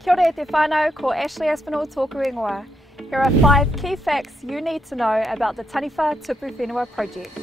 Kia ora te whānau, ko Ashlee Aspinal tōku ingoa. Here are five key facts you need to know about the Taniwha Tupu Whenua project.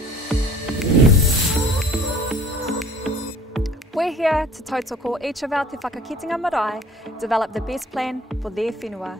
We're here to tautoko each of our te whakakitenga marae develop the best plan for their whenua.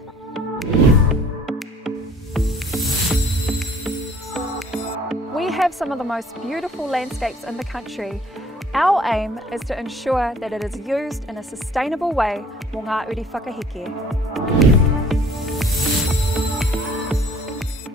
We have some of the most beautiful landscapes in the country. Our aim is to ensure that it is used in a sustainable way mō ngā uri whakaheke.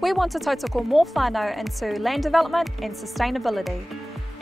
We want to tautoko more whānau into land development and sustainability.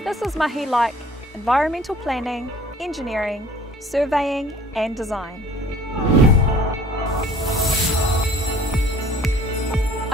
This is mahi like environmental planning, engineering, surveying and design.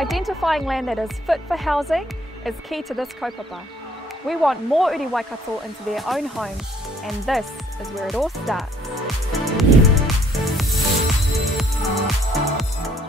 Identifying land that is fit for housing is key to this kaupapa. We want more uri waikato into their own homes and this is where it all starts.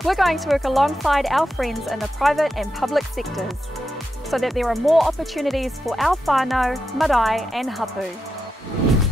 We're going to work alongside our friends in the private and public sectors so that there are more opportunities for our whānau, marae and hapu.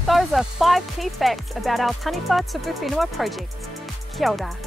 Those are five key facts about our Taniwha Tupu Whenua project. Kia ora.